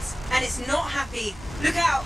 lights and it's not happy. Look out!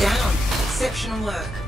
Down. Exceptional work.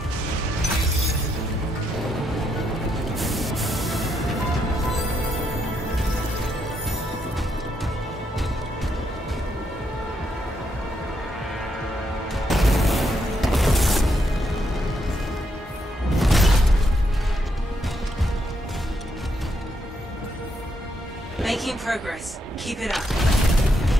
Making progress. Keep it up.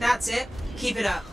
That's it. Keep it up.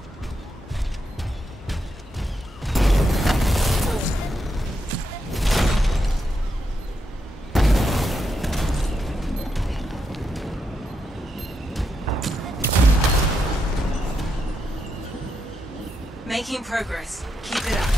Making progress. Keep it up.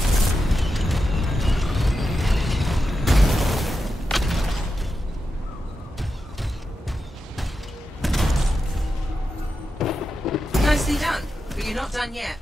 Nicely done, but you're not done yet.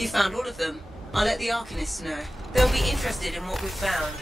You found all of them. I'll let the Arcanists know. They'll be interested in what we've found.